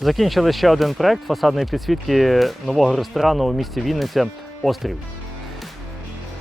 Закінчили ще один проект фасадної підсвітки нового ресторану у місті Вінниця Острів.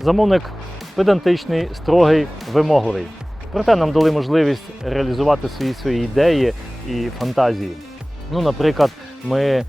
Замовник педантичний, строгий, вимогливий. Проте нам дали можливість реалізувати свої свої ідеї і фантазії. Ну, наприклад, ми е,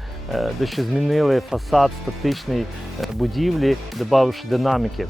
дещо змінили фасад статичний е, будівлі, додавши динаміки.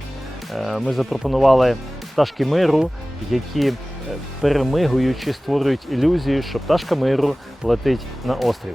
Е, Ми запропонували пташки миру, які перемигуючи створюють ілюзію, що пташка миру летить на острів.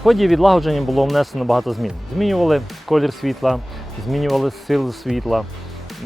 В ході відлагодження було внесено багато змін. Змінювали колір світла, змінювали силу світла,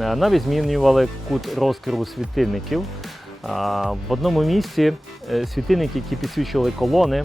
е, навіть змінювали кут розкриву світильників. В одному місці е, світильники, які підсвічували колони,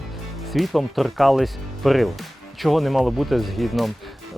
світлом торкались перил, чого не мало бути згідно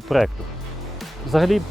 проекту. Взагалі,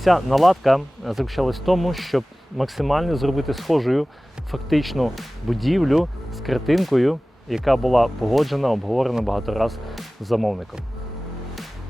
вся наладка заключалась в тому, щоб максимально зробити схожою фактично будівлю з картинкою, яка була погоджена, обговорена багато разів з замовником.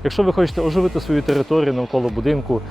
Якщо ви хочете оживити свою територію навколо будинку,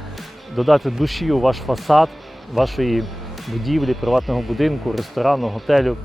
додати душі у ваш фасад вашої будівлі, приватного будинку, ресторану, готелю,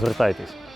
звертайтесь.